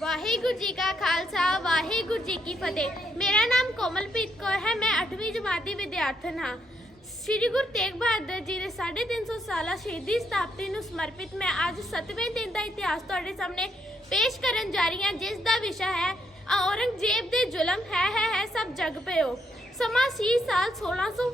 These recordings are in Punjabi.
ਵਾਹਿਗੁਰੂ ਜੀ ਕਾ ਖਾਲਸਾ, ਵਾਹਿਗੁਰੂ ਜੀ ਕੀ ਫਤਿਹ। ਮੇਰਾ ਨਾਮ ਕੋਮਲਪ੍ਰੀਤ ਕੌਰ ਹੈ, ਮੈਂ 8ਵੀਂ ਜਮਾਤ ਦੀ ਵਿਦਿਆਰਥਣ ਹਾਂ। ਸ੍ਰੀ ਗੁਰੂ ਤੇਗ ਬਹਾਦਰ ਜੀ ਦੇ 350 ਸਾਲਾ ਸ਼ਹੀਦੀ ਸਤਾਬਦੀ ਨੂੰ ਸਮਰਪਿਤ ਮੈਂ ਅੱਜ 7ਵੇਂ ਦਿਨ ਦਾ ਇਤਿਹਾਸ ਤੁਹਾਡੇ ਸਾਹਮਣੇ ਪੇਸ਼ ਕਰਨ ਜਾ ਰਹੀ ਹਾਂ, ਜਿਸ ਦਾ ਵਿਸ਼ਾ ਹੈ ਔਰੰਗਜ਼ੇਬ ਦੇ ਜ਼ੁਲਮ, ਹੈ ਹੈ ਹੈ, ਸਭ ਜਗ ਪਿਓ ਸਮਾਂ ਸੀ ਸਾਲ 1600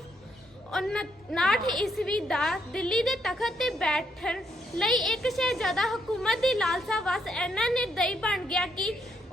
59 ਈਸਵੀ ਦਾ, ਦਿੱਲੀ ਦੇ ਤਖਤ ਤੇ ਬੈਠਣ ਲਈ ਇੱਕ ਸ਼ਹਿਜ਼ਾਦਾ ਹਕੂਮਤ ਦੀ ਲਾਲਸਾ ਵਸ ਇਹਨਾਂ ਨੇ ਬਣ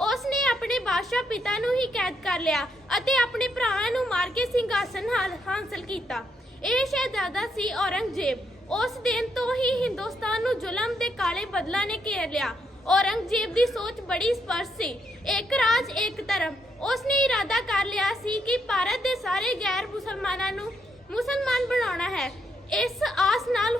ਉਸ ਨੇ ਆਪਣੇ ਬਾਦਸ਼ਾਹ ਪਿਤਾ ਨੂੰ ਹੀ ਕੈਦ ਕਰ ਲਿਆ ਅਤੇ ਆਪਣੇ ਭਰਾਵਾਂ ਨੂੰ ਮਾਰ ਕੇ ਸਿੰਘਾਸਨ ਹਾਸਲ ਕੀਤਾ। ਇਹ ਸ਼ਹਿਜ਼ਾਦਾ ਸੀ ਔਰੰਗਜ਼ੇਬ। ਉਸ ਦਿਨ ਤੋਂ ਹੀ ਹਿੰਦੁਸਤਾਨ ਨੂੰ ਜ਼ੁਲਮ ਦੇ ਕਾਲੇ ਬਦਲਾਂ ਨੇ ਘੇਰ ਲਿਆ। ਔਰੰਗਜ਼ੇਬ ਦੀ ਸੋਚ ਬੜੀ ਸਪਸ਼ਟ ਸੀ। ਇੱਕ ਰਾਜ, ਇੱਕ ਧਰਮ। ਉਸ ਨੇ ਇਰਾਦਾ ਕਰ ਲਿਆ ਸੀ ਕਿ ਭਾਰਤ ਦੇ ਸਾਰੇ ਗੈਰ ਮੁਸਲਮਾਨਾਂ ਨੂੰ ਮੁਸਲਮਾਨ ਬਣਾਉਣਾ ਹੈ। ਇਸ ਆਸ ਨਾਲ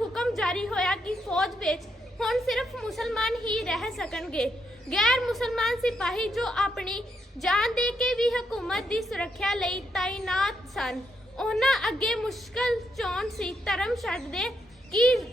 ਹੁਕਮ ਜਾਰੀ ਹੋਇਆ ਕਿ ਫੌਜ ਵਿੱਚ ਹੁਣ ਸਿਰਫ ਮੁਸਲਮਾਨ ਹੀ ਰਹਿ ਸਕਣਗੇ। ਗੈਰ ਮੁਸਲਮਾਨ ਸਿਪਾਹੀ ਜੋ ਆਪਣੀ ਜਾਨ ਦੇ ਕੇ ਵੀ ਹਕੂਮਤ ਦੀ ਸੁਰੱਖਿਆ ਲਈ ਤਾਇਨਾਤ ਸਨ, ਉਹਨਾਂ ਅੱਗੇ ਮੁਸ਼ਕਲ ਚੋਣ ਸੀ, ਧਰਮ ਛੱਡ ਦੇ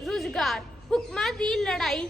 ਰੁਜ਼ਗਾਰ, ਹੁਕਮਾਂ ਦੀ ਲੜਾਈ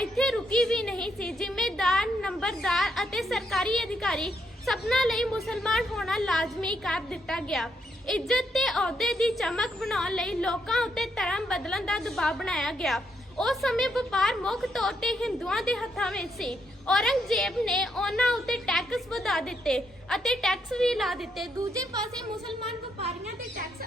ਇੱਥੇ ਰੁਕੀ ਵੀ ਨਹੀਂ ਸੀ, ਜ਼ਿੰਮੇਦਾਰ, ਨੰਬਰਦਾਰ ਅਤੇ ਸਰਕਾਰੀ ਅਧਿਕਾਰੀ ਸਭਨਾਂ ਲਈ ਮੁਸਲਮਾਨ ਹੋਣਾ ਲਾਜ਼ਮੀ ਕਰ ਦਿੱਤਾ ਗਿਆ। ਇੱਜ਼ਤ ਤੇ ਅਹੁਦੇ ਦੀ ਚਮਕ ਬਣਾਉਣ ਲਈ ਲੋਕਾਂ ਉੱਤੇ ਧਰਮ ਬਦਲਣ ਦਾ ਦਬਾਅ ਬਣਾਇਆ ਗਿਆ। ਉਸ ਸਮੇਂ ਵਪਾਰ ਮੁੱਖ ਤੌਰ ਤੇ ਹਿੰਦੂਆਂ ਦੇ ਹੱਥਾਂ ਵਿੱਚ ਸੀ। ਔਰੰਗਜ਼ੇਬ ਨੇ ਉਹਨਾਂ ਉੱਤੇ ਟੈਕਸ ਵਧਾ ਦਿੱਤੇ ਅਤੇ ਟੈਕਸ ਵੀ ਲਾ ਦਿੱਤੇ। ਦੂਜੇ ਪਾਸੇ ਮੁਸਲਮਾਨ ਵਪਾਰੀਆਂ ਤੇ ਟੈਕਸ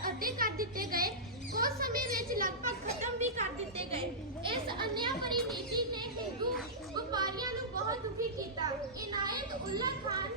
ਅੱਧੇ ਕਰ ਦਿੱਤੇ ਗਏ। ਕੁਝ ਸਮੇਂ ਵਿੱਚ ਲਗਭਗ ਖਤਮ ਵੀ ਕਰ ਦਿੱਤੇ ਗਏ। ਇਸ ਅਨਿਆ ਭਰੀ ਨੇ ਹਿੰਦੂ ਵਪਾਰੀਆਂ ਨੂੰ ਬਹੁਤ ਦੁਖੀ ਕੀਤਾ ਇਨਾਇਤ ਉੱਲਾ ਖਾਨ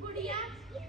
ਗੁੜੀਆ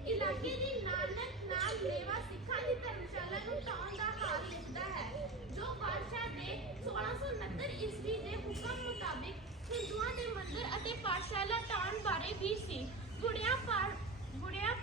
ਇਲਾਕੇ ਦੀ ਨਾਨਕ ਨਾਮ ਲੇਵਾ ਸਿੱਖਾਂ ਦੀ ਧਰਮਸ਼ਾਲਾ ਨੂੰ ਢਾਉਣ ਦਾ ਹਾਲ ਲਿਖਦਾ ਹੈ ਜੋ ਬਾਦਸ਼ਾਹ ਦੇ 1669 ਈਸਵੀ ਦੇ ਹੁਕਮ ਮੁਤਾਬਿਕ ਹਿੰਦੂਆਂ ਦੇ ਮੰਦਰ ਅਤੇ ਪਾਠਸ਼ਾਲਾ ਢਾਉਣ ਬਾਰੇ ਵੀ ਸੀ ਗੁੜੀਆ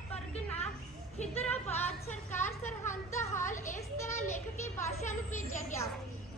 ਪਰ ਗੁੜੀਆ ਖਿਦਰਾਬਾਦ ਸਰਕਾਰ ਸਰਹੰਦ ਦਾ ਹਾਲ ਇਸ ਤਰ੍ਹਾਂ ਲਿਖ ਕੇ ਬਾਦਸ਼ਾਹ ਨੂੰ ਭੇਜਿਆ ਗਿਆ।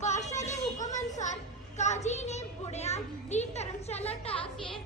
ਬਾਦਸ਼ਾਹ ਦੇ ਹੁਕਮ ਅਨੁਸਾਰ ਕਾਜੀ ਨੇ ਗੁੜੀਆ ਦੀ ਧਰਮਸ਼ਾਲਾ ਢਾਹ ਕੇ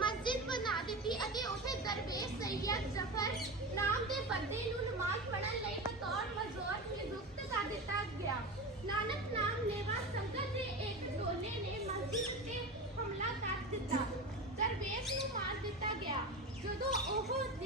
ਮਸਜਿਦ ਬਣਾ ਦਿੱਤੀ ਅਤੇ ਉੱਥੇ ਦਰਵੇਸ਼ ਸੈਯਦ ਜ਼ਫਰ ਨਾਮ ਦੇ ਬੰਦੇ ਨੂੰ ਨਮਾਜ਼ ਪੜ੍ਹਨ ਲਈ ਬਤੌਰ ਮਜ਼ਦੂਰ ਨਿਯੁਕਤ ਕਰ ਦਿੱਤਾ ਗਿਆ। ਨਾਨਕ ਨਾਮ ਲੇਵਾ ਸੰਗਤ ਦੇ ਇੱਕ ਟੋਲੇ ਨੇ ਮਸਜਿਦ ਤੇ ਹਮਲਾ ਕਰ ਦਿੱਤਾ ਦਰਵੇਸ਼ ਨੂੰ ਮਾਰ ਦਿੱਤਾ ਗਿਆ ਜਦੋਂ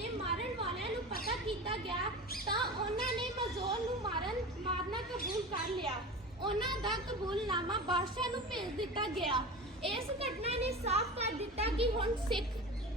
ਉਹ ਮਾਰਨ ਵਾਲਿਆਂ ਨੂੰ ਪਤਾ ਕੀਤਾ ਗਿਆ, ਤਾਂ ਉਹਨਾਂ ਨੇ ਮਜ਼ਦੂਰ ਨੂੰ ਮਾਰਨ, ਮਾਰਨਾ ਕਬੂਲ ਕਰ ਲਿਆ। ਉਹਨਾਂ ਦਾ ਕਬੂਲਨਾਮਾ ਬਾਦਸ਼ਾਹ ਨੂੰ ਭੇਜ ਦਿੱਤਾ ਗਿਆ। ਇਸ ਘਟਨਾ ਨੇ ਸਾਫ਼ ਕਰ ਦਿੱਤਾ ਕਿ ਹੁਣ ਸਿੱਖ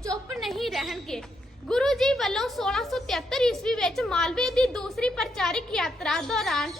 ਚੁੱਪ ਨਹੀਂ ਰਹਿਣਗੇ। ਗੁਰੂ ਜੀ ਵੱਲੋਂ 1673 ਈਸਵੀ ਵਿੱਚ ਮਾਲਵੇ ਦੀ ਦੂਸਰੀ ਪ੍ਰਚਾਰਕ ਯਾਤਰਾ ਦੌਰਾਨ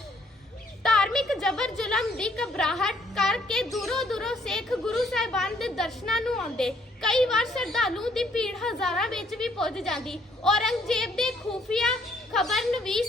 ਧਾਰਮਿਕ ਜ਼ਬਰ ਜ਼ੁਲਮ ਦੀ ਘਬਰਾਹਟ ਕਰਕੇ ਦੂਰੋਂ ਦੂਰੋਂ ਸਿੱਖ ਗੁਰੂ ਸਾਹਿਬਾਨ ਦੇ ਦਰਸ਼ਨਾਂ ਨੂੰ ਆਉਂਦੇ। ਕਈ ਵਾਰ ਸ਼ਰਧਾਲੂ ਦੀ ਭੀੜ ਹਜ਼ਾਰਾਂ ਵਿੱਚ ਵੀ ਪਹੁੰਚ ਜਾਂਦੀ। ਔਰੰਗਜ਼ੇਬ ਦੇ ਖੂਫੀਆ ਖਬਰ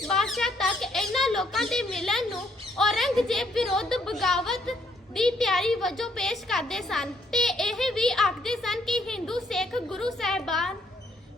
ਬਾਦਸ਼ਾਹ ਤੱਕ ਇਹਨਾਂ ਲੋਕਾਂ ਦੇ ਮਿਲਣ ਨੂੰ ਔਰੰਗਜ਼ੇਬ ਵਿਰੁੱਧ ਬਗਾਵਤ ਦੀ ਤਿਆਰੀ ਵਜੋਂ ਪੇਸ਼ ਕਰਦੇ ਸਨ ਤੇ ਇਹ ਵੀ ਆਖਦੇ ਸਨ ਕਿ ਹਿੰਦੂ ਸਿੱਖ ਗੁਰੂ ਸਾਹਿਬਾਨ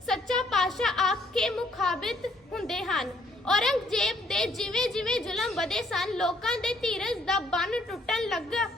ਸੱਚਾ ਪਾਤਸ਼ਾਹ ਆਖ ਕੇ ਮੁਖਾਬਿਤ ਹੁੰਦੇ ਹਨ। ਔਰੰਗਜ਼ੇਬ ਦੇ ਜਿਵੇਂ ਜਿਵੇਂ ਜ਼ੁਲਮ ਵਧੇ ਸਨ, ਲੋਕਾਂ ਦੇ ਧੀਰਜ ਦਾ ਬੰਨ ਟੁੱਟਣ ਲੱਗਾ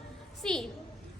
ਸੀ।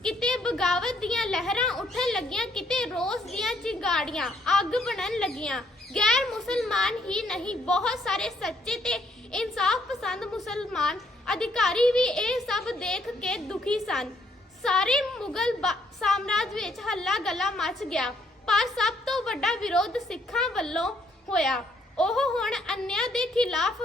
ਕਿਤੇ ਬਗਾਵਤ ਦੀਆਂ ਲਹਿਰਾਂ ਉੱਠਣ ਲੱਗੀਆਂ, ਕਿਤੇ ਰੋਸ ਦੀਆਂ ਚਿੰਗਾੜੀਆਂ, ਅੱਗ ਬਣਨ ਲੱਗੀਆਂ। ਗੈਰ ਮੁਸਲਮਾਨ ਹੀ ਨਹੀਂ, ਬਹੁਤ ਸਾਰੇ ਸੱਚੇ ਤੇ ਇਨਸਾਫ ਪਸੰਦ ਮੁਸਲਮਾਨ ਅਧਿਕਾਰੀ ਵੀ ਇਹ ਸਭ ਦੇਖ ਕੇ ਦੁਖੀ ਸਨ। ਸਾਰੇ ਮੁਗਲ ਸਾਮਰਾਜ ਵਿੱਚ ਹੱਲਾ ਗੱਲਾ ਮਚ ਗਿਆ, ਪਰ ਸਭ ਤੋਂ ਵੱਡਾ ਵਿਰੋਧ ਸਿੱਖਾਂ ਵੱਲੋਂ ਹੋਇਆ। ਉਹ ਹੁਣ ਅੰਨਿਆਂ ਦੇ ਖਿਲਾਫ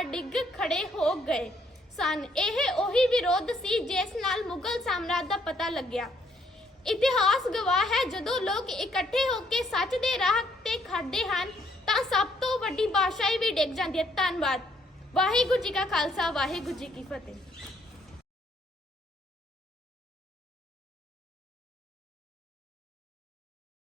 ਅਡਿੱਗ ਖੜੇ ਹੋ ਗਏ। ਸਨ। ਇਹ ਉਹੀ ਵਿਰੋਧ ਸੀ ਜਿਸ ਨਾਲ ਮੁਗਲ ਸਾਮਰਾਜ ਦਾ ਪਤਾ ਲੱਗਿਆ। ਇਤਿਹਾਸ ਗਵਾਹ ਹੈ, ਜਦੋਂ ਲੋਕ ਇਕੱਠੇ ਹੋ ਕੇ ਸੱਚ ਦੇ ਰਾਹ ਤੇ ਖੜਦੇ ਹਨ, ਤਾਂ ਸਭ ਤੋਂ ਵੱਡੀ ਬਾਦਸ਼ਾਹੀ ਵੀ ਡਿੱਗ ਜਾਂਦੀ ਹੈ। ਧੰਨਵਾਦ। ਵਾਹਿਗੁਰੂ ਜੀ ਕਾ ਖਾਲਸਾ, ਵਾਹਿਗੁਰੂ ਜੀ ਕੀ ਫਤਿਹ।